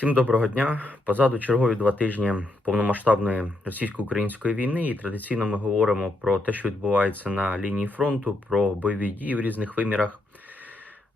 Всім доброго дня. Позаду чергові два тижні повномасштабної російсько-української війни. І традиційно ми говоримо про те, що відбувається на лінії фронту, про бойові дії в різних вимірах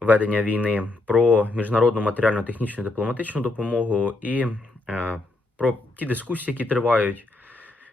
ведення війни, про міжнародну матеріально-технічну дипломатичну допомогу і е, про ті дискусії, які тривають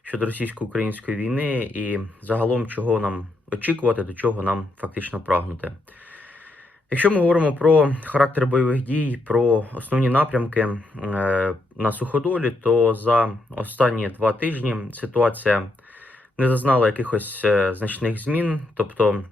щодо російсько-української війни, і загалом чого нам очікувати, до чого нам фактично прагнути. Якщо ми говоримо про характер бойових дій, про основні напрямки е, на суходолі, то за останні два тижні ситуація не зазнала якихось е, значних змін, тобто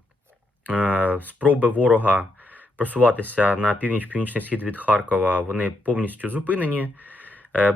е, спроби ворога просуватися на північ-північний схід від Харкова, вони повністю зупинені.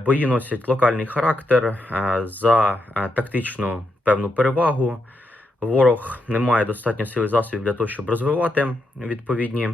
Бої носять локальний характер за тактичну певну перевагу. Ворог не має достатньо сили засобів для того, щоб розвивати відповідні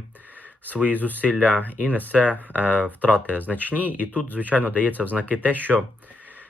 свої зусилля і несе е, втрати значні. І тут, звичайно, дається в знаки те, що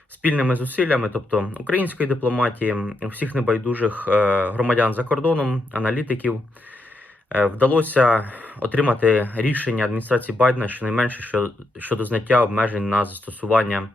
спільними зусиллями, тобто української дипломатії, всіх небайдужих е, громадян за кордоном, аналітиків, е, вдалося отримати рішення адміністрації Байдена щонайменше щодо зняття обмежень на застосування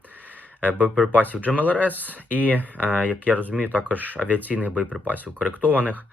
боєприпасів GMLRS і, е, як я розумію, також авіаційних боєприпасів коректованих.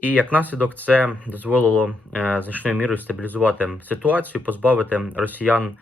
І як наслідок, це дозволило е, значною мірою стабілізувати ситуацію, позбавити росіян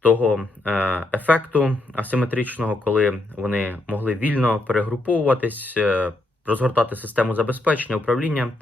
того е, ефекту асиметричного, коли вони могли вільно перегруповуватись, е, розгортати систему забезпечення управління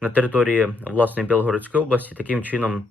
на території власної Білгородської області, таким чином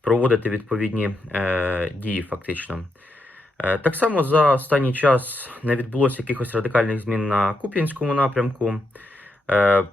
проводити відповідні е, дії, фактично. Е, Так само за останній час не відбулося якихось радикальних змін на Куп'янському напрямку. Е,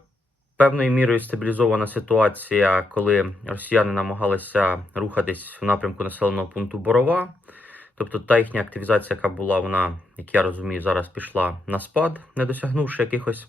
Певною мірою стабілізована ситуація, коли росіяни намагалися рухатись в напрямку населеного пункту Борова. Тобто та їхня активізація, яка була, вона, як я розумію, зараз пішла на спад, не досягнувши якихось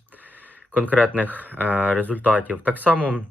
конкретних е, результатів. Так само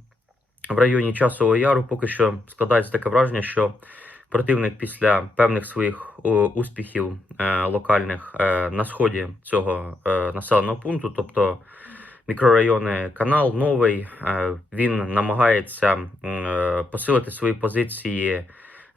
в районі Часового Яру поки що складається таке враження, що противник після певних своїх успіхів е, локальних е, на сході цього е, населеного пункту, тобто мікрорайони Канал Новий, він намагається посилити свої позиції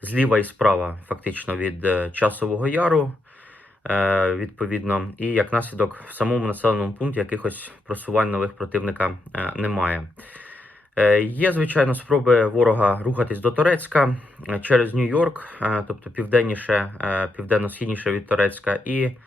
зліва і справа, фактично від Часового Яру. Відповідно, і як наслідок в самому населеному пункті якихось просувань нових противника немає. Е, Є, звичайно, спроби ворога рухатись до Торецька е, через Нью-Йорк, е, тобто південніше, південно-східніше від Торецька і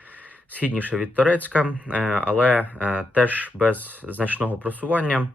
східніше від Торецька, але теж без значного просування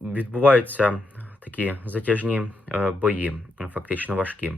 відбуваються такі затяжні бої, фактично важкі.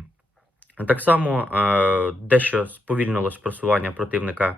Так само дещо сповільнилось просування противника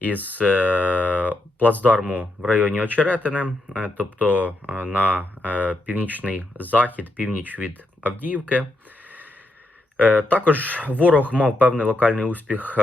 із е, плацдарму в районі Очеретине, е, тобто е, на північний захід, північ від Авдіївки. Також ворог мав певний локальний успіх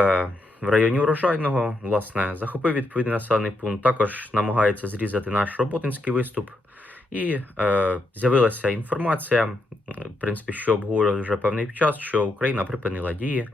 в районі урожайного. Власне, захопив відповідний населений пункт. Також намагається зрізати наш роботинський виступ. І е, з'явилася інформація, в принципі, що обговорювали вже певний час, що Україна припинила дії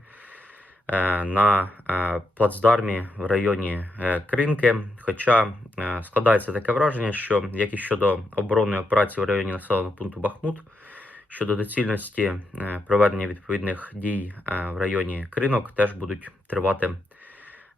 на е, плацдармі в районі е, Кринки. Хоча е, складається таке враження, що як і щодо оборонної операції в районі населеного пункту Бахмут, щодо доцільності е, проведення відповідних дій е, в районі Кринок, теж будуть тривати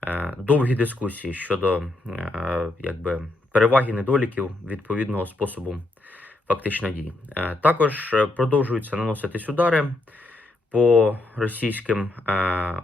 е, довгі дискусії щодо е, якби, переваги недоліків відповідного способу фактично дій. Е, Також е, продовжуються наноситись удари по російським е,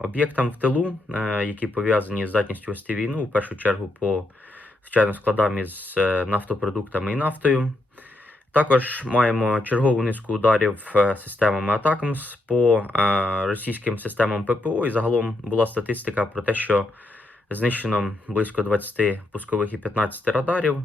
об'єктам в тилу, е, які пов'язані з здатністю вести війну, в першу чергу по звичайно складам із е, нафтопродуктами і нафтою. Також маємо чергову низку ударів системами Атакамс по російським системам ППО. І загалом була статистика про те, що знищено близько 20 пускових і 15 радарів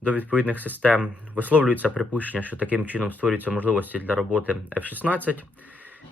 до відповідних систем. Висловлюється припущення, що таким чином створюються можливості для роботи F-16,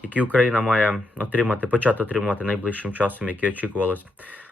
які Україна має отримати, почати отримувати найближчим часом, які очікувалось.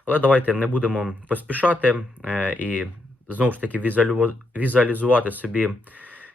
Але давайте не будемо поспішати е, і знову ж таки візуалізувати собі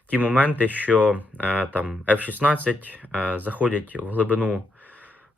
ті моменти, що е, там F-16 е, заходять в глибину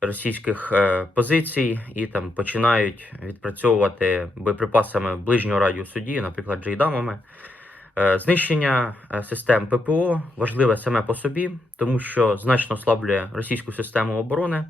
російських позицій і там починають відпрацьовувати боєприпасами ближнього радіусу дії, наприклад, джейдамами. Е, Знищення е, систем ППО важливе саме по собі, тому що значно ослаблює російську систему оборони.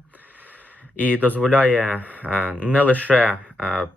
і дозволяє е, не лише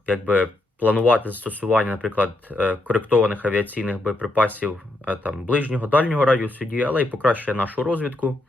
якби планувати застосування, наприклад, коректованих авіаційних боєприпасів там ближнього дальнього радіусу дії, але й покращує нашу розвідку.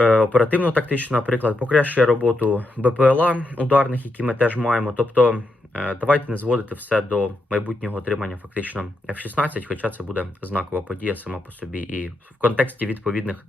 Е, Оперативно-тактично, наприклад, покращує роботу БПЛА ударних, які ми теж маємо. Тобто, е, давайте не зводити все до майбутнього отримання фактично F-16, хоча це буде знакова подія сама по собі, і в контексті відповідних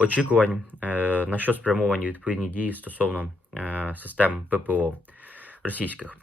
очікувань, е, на що спрямовані відповідні дії стосовно систем ППО російських.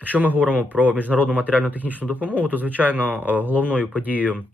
Якщо ми говоримо про міжнародну матеріально-технічну допомогу, то звичайно головною подією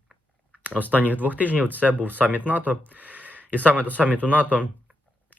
останніх двох тижнів це був саміт НАТО. І саме до саміту НАТО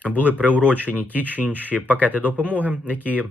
були приурочені ті чи інші пакети допомоги, які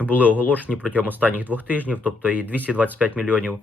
були оголошені протягом останніх двох тижнів, тобто і 225 мільйонів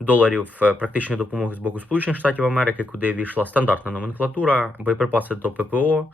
доларів е, практичної допомоги з боку Сполучених Штатів Америки, куди війшла стандартна номенклатура, боєприпаси до ППО,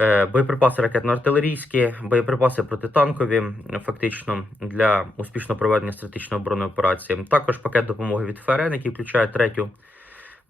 е, боєприпаси ракетно-артилерійські, боєприпаси протитанкові, фактично для успішного проведення стратегічної оборонної операції. Також пакет допомоги від ФРН, який включає третю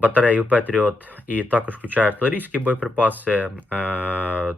батарею Петріот і також включає артилерійські боєприпаси, е,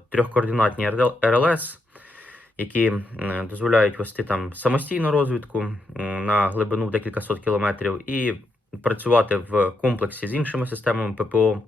трьохкоординатні РЛС, які дозволяють вести там самостійну розвідку на глибину в декілька сот кілометрів і працювати в комплексі з іншими системами ППО.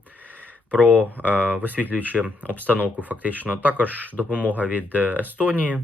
Про е, висвітлюючи обстановку, фактично також допомога від Естонії,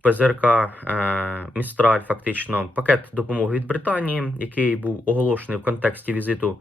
ПЗРК е, Містраль, фактично пакет допомоги від Британії, який був оголошений в контексті візиту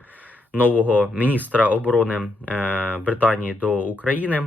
нового міністра оборони е, Британії до України,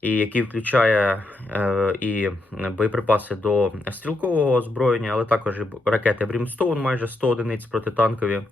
і який включає е, і боєприпаси до стрілкового озброєння, але також і ракети Брімстоун, майже 100 одиниць протитанкові.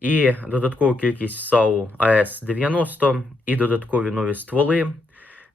І додаткову кількість САУ АС-90, і додаткові нові стволи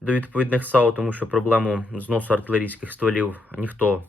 до відповідних САУ, тому що проблему зносу артилерійських стволів ніхто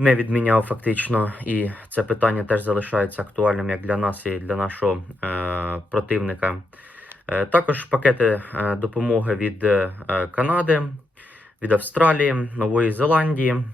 не відміняв фактично, і це питання теж залишається актуальним як для нас і для нашого е, противника. Е, також пакети е, допомоги від е, Канади, від Австралії, Нової Зеландії.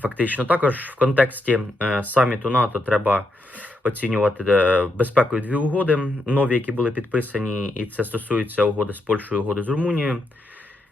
Фактично, також в контексті е, саміту НАТО треба оцінювати е, безпекові дві угоди, нові, які були підписані, і це стосується угоди з Польщею, угоди з Румунією.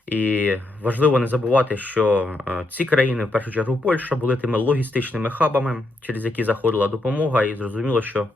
І важливо не забувати, що е, ці країни, в першу чергу Польща, були тими логістичними хабами, через які заходила допомога, і зрозуміло, що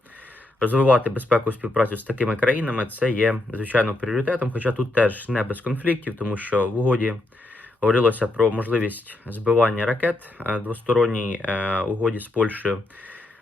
розвивати безпеку співпрацю з такими країнами це є звичайно пріоритетом. Хоча тут теж не без конфліктів, тому що в угоді говорилося про можливість збивання ракет е, двосторонній е, угоді з Польщею.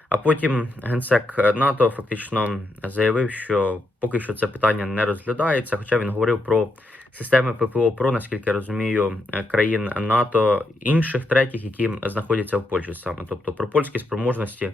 А потім генсек НАТО фактично заявив, що поки що це питання не розглядається, хоча він говорив про системи ППО ПРО, наскільки я розумію, е, країн НАТО інших третіх, які знаходяться в Польщі саме. Тобто про польські спроможності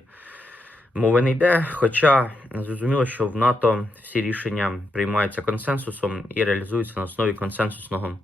мови не йде. Хоча зрозуміло, що в НАТО всі рішення приймаються консенсусом і реалізуються на основі консенсусного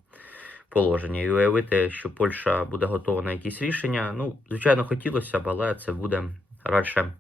положення. І уявити, що Польща буде готова на якісь рішення. Ну, звичайно, хотілося б, але це буде радше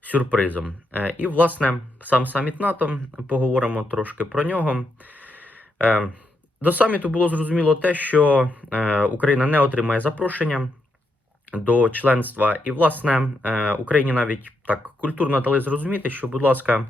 сюрпризом. Е, І, власне, сам саміт НАТО, поговоримо трошки про нього. Е, До саміту було зрозуміло те, що е, Україна не отримає запрошення до членства, і, власне, е, Україні навіть так культурно дали зрозуміти, що, будь ласка,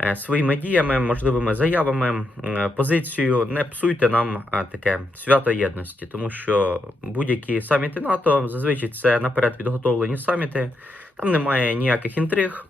е, своїми діями, можливими заявами, позицією не псуйте нам таке свято єдності, тому що будь-які саміти НАТО зазвичай це наперед підготовлені саміти, там немає ніяких інтриг.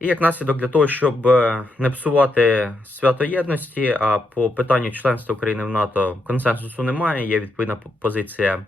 І як наслідок для того, щоб е, не псувати свято єдності, а по питанню членства України в НАТО консенсусу немає. Є відповідна позиція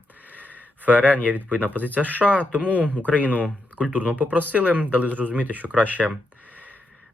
ФРН, є відповідна позиція США. Тому Україну культурно попросили, дали зрозуміти, що краще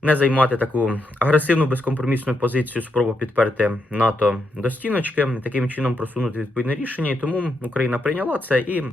не займати таку агресивну безкомпромісну позицію, спробу підперти НАТО до стіночки, таким чином просунути відповідне рішення. І тому Україна прийняла це. І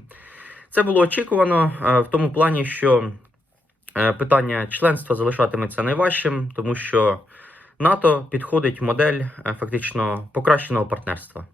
це було очікувано е, в тому плані, що питання членства залишатиметься найважчим, тому що НАТО підходить модель е, фактично покращеного партнерства.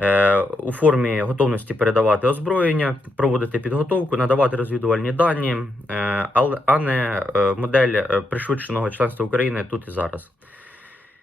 Е, У формі готовності передавати озброєння, проводити підготовку, надавати розвідувальні дані, е, а не е, модель е, пришвидшеного членства України тут і зараз.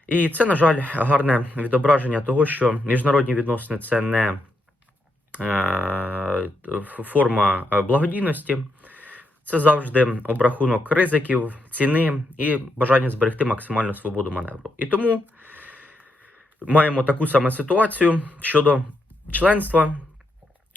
І це, на жаль, гарне відображення того, що міжнародні відносини це не е, форма е, благодійності, це завжди обрахунок ризиків, ціни і бажання зберегти максимальну свободу маневру. І тому маємо таку саму ситуацію щодо членства.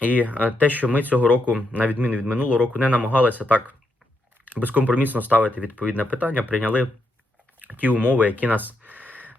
І е, те, що ми цього року, на відміну від минулого року, не намагалися так безкомпромісно ставити відповідне питання, прийняли ті умови, які нас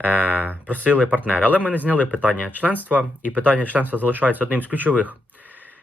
е, просили партнери. Але ми не зняли питання членства, і питання членства залишається одним з ключових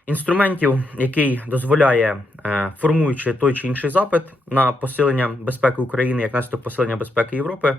інструментів, який дозволяє, е, формуючи той чи інший запит на посилення безпеки України, як наслідок посилення безпеки Європи.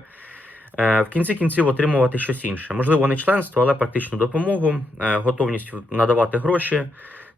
е, В кінці кінців отримувати щось інше. Можливо, не членство, але практичну допомогу, е, готовність надавати гроші,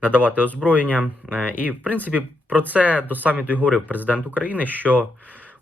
надавати озброєння. І, в принципі, про це до саміту й говорив президент України, що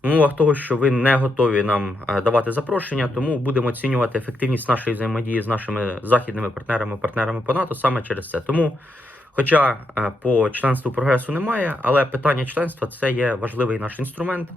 в умовах того, що ви не готові нам давати запрошення, тому будемо оцінювати ефективність нашої взаємодії з нашими західними партнерами, партнерами по НАТО саме через це. Тому, хоча е, по членству прогресу немає, але питання членства це є важливий наш інструмент,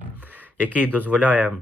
який дозволяє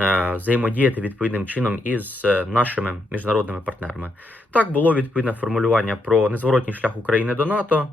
е, взаємодіяти відповідним чином із е, нашими міжнародними партнерами. Так було відповідне формулювання про незворотній шлях України до НАТО,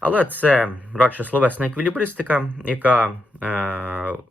але це радше словесна еквілібристика, яка е,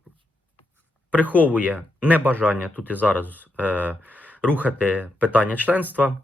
приховує небажання тут і зараз е, рухати питання членства.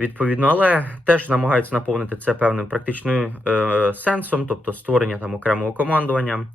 Відповідно, але теж намагаються наповнити це певним практичним е, сенсом, тобто створення там окремого командування,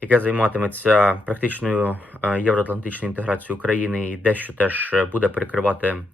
яке займатиметься практичною е, євроатлантичною інтеграцією України і дещо теж е, буде перекривати е,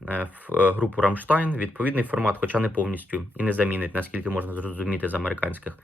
в е, групу Рамштайн. Відповідний формат, хоча не повністю і не замінить, наскільки можна зрозуміти з американських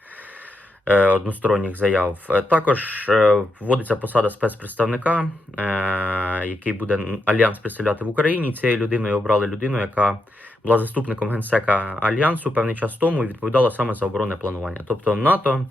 односторонніх заяв. Е, Також е, вводиться посада спецпредставника, е, який буде альянс представляти в Україні. Цією людиною обрали людину, яка була заступником генсека альянсу певний час тому і відповідала саме за оборонне планування. Тобто НАТО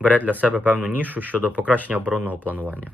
бере для себе певну нішу щодо покращення оборонного планування.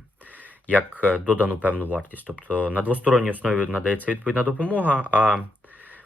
Як е, додану певну вартість, тобто на двосторонній основі надається відповідна допомога, а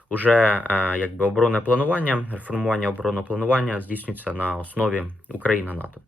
уже е, якби оборонне планування, реформування оборонного планування здійснюється на основі Україна-НАТО.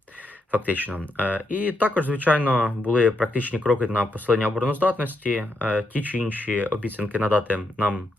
Фактично, Е, і також, звичайно, були практичні кроки на посилення обороноздатності, е, ті чи інші обіцянки надати нам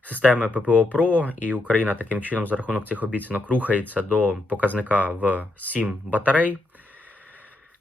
системи ППО ПРО, і Україна таким чином за рахунок цих обіцянок рухається до показника в 7 батарей.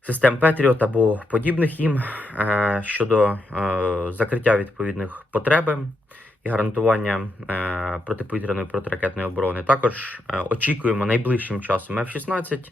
Систем Петріот або подібних їм щодо закриття відповідних потреби і гарантування е, протиповітряної протиракетної оборони. Також е, очікуємо найближчим часом F-16,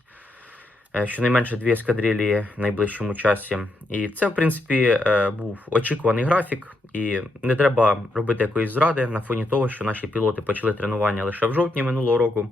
е, щонайменше дві ескадрилії в найближчому часі. І це, в принципі, був очікуваний графік, і не треба робити якоїсь зради на фоні того, що наші пілоти почали тренування лише в жовтні минулого року.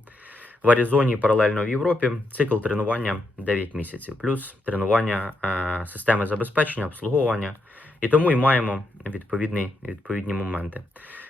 В Аризоні паралельно в Європі цикл тренування 9 місяців, плюс тренування е, системи забезпечення, обслуговування. І тому і маємо відповідні, відповідні моменти.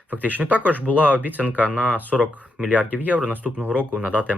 Фактично, також була обіцянка на 40 мільярдів євро наступного року надати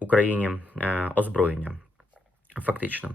Україні е, озброєння. Фактично,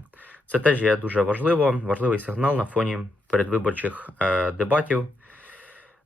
це теж є дуже важливо, важливий сигнал на фоні передвиборчих е, дебатів,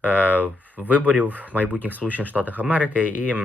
е, виборів майбутніх Сполучених Штатах Америки і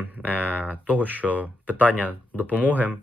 того, що питання допомоги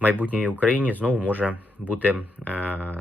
майбутньої Україні знову може бути е,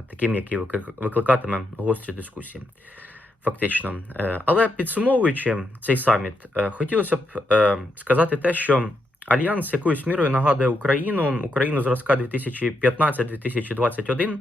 таким, який виклик- викликатиме гострі дискусії. Фактично. Е, Але підсумовуючи цей саміт, е, хотілося б сказати те, що Альянс якоюсь мірою нагадує Україну, Україну зразка 2015-2021.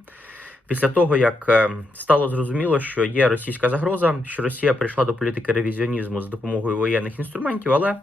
Після того, як стало зрозуміло, що є російська загроза, що Росія прийшла до політики ревізіонізму з допомогою воєнних інструментів, але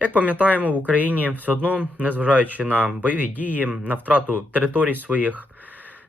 як пам'ятаємо, в Україні все одно, незважаючи на бойові дії, на втрату територій своїх,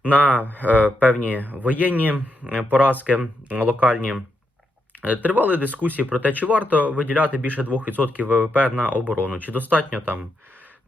на е, певні воєнні е, поразки локальні, е, тривали дискусії про те, чи варто виділяти більше 2% ВВП на оборону, чи достатньо там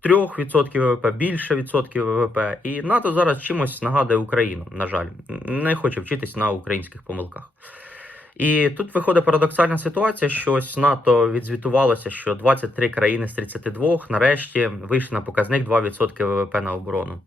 3% ВВП, більше відсотків ВВП. І НАТО зараз чимось нагадує Україну, на жаль, не хоче вчитись на українських помилках. І тут виходить парадоксальна ситуація, що ось НАТО відзвітувалося, що 23 країни з 32 нарешті вийшли на показник 2% ВВП на оборону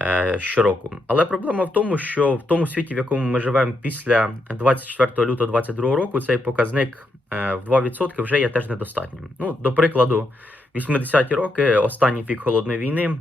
е, щороку. Але проблема в тому, що в тому світі, в якому ми живемо після 24 лютого 2022 року, цей показник е, в 2% вже є теж недостатнім. Ну, до прикладу, 80-ті роки, останній пік холодної війни.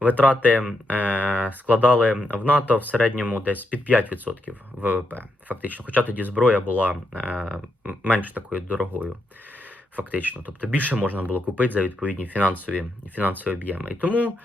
Витрати е, складали в НАТО в середньому десь під 5% ВВП, фактично. Хоча тоді зброя була е, менш такою дорогою, фактично. Тобто більше можна було купити за відповідні фінансові, фінансові об'єми. І тому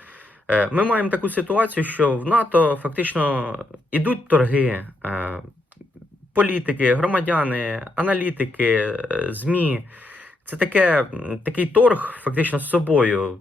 е, ми маємо таку ситуацію, що в НАТО фактично ідуть торги. Політики, громадяни, аналітики, ЗМІ. Це таке, такий торг фактично з собою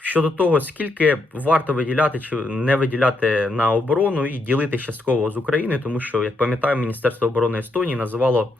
щодо того, скільки варто виділяти чи не виділяти на оборону і ділити частково з України, тому що, як пам'ятаю, Міністерство оборони Естонії називало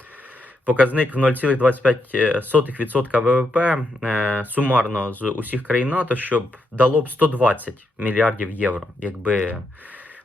показник в 0,25% ВВП е, сумарно з усіх країн НАТО, щоб дало б 120 мільярдів євро, якби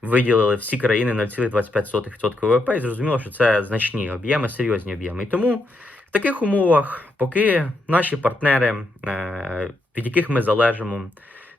виділили всі країни 0,25% ВВП, і зрозуміло, що це значні об'єми, серйозні об'єми. І тому таких умовах, поки наші партнери, е, від яких ми залежимо,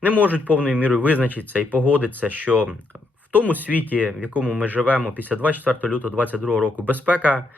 не можуть повною мірою визначитися і погодитися, що в тому світі, в якому ми живемо після 24 лютого 2022 року, безпека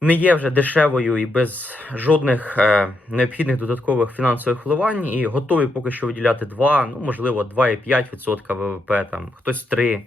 не є вже дешевою і без жодних е, необхідних додаткових фінансових вливань, і готові поки що виділяти 2, ну можливо, 2,5% ВВП, там хтось 3.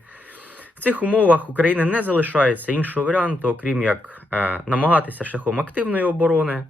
В цих умовах України не залишається іншого варіанту, окрім як е, намагатися шляхом активної оборони,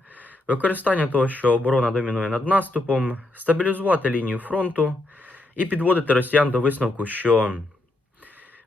використання того, що оборона домінує над наступом, стабілізувати лінію фронту і підводити росіян до висновку, що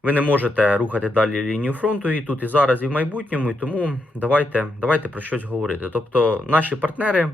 ви не можете рухати далі лінію фронту і тут, і зараз, і в майбутньому, і тому давайте, давайте про щось говорити. Тобто, наші партнери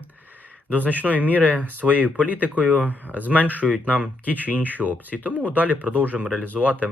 до значної міри своєю політикою зменшують нам ті чи інші опції. Тому далі продовжуємо реалізувати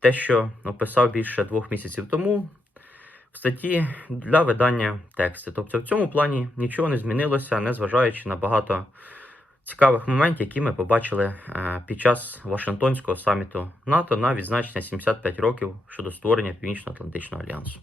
те, що описав більше двох місяців тому в статті для видання тексту. Тобто, в цьому плані нічого не змінилося, незважаючи на багато цікавих моментів, які ми побачили е, під час Вашингтонського саміту НАТО на відзначення 75 років щодо створення Північно-Атлантичного альянсу.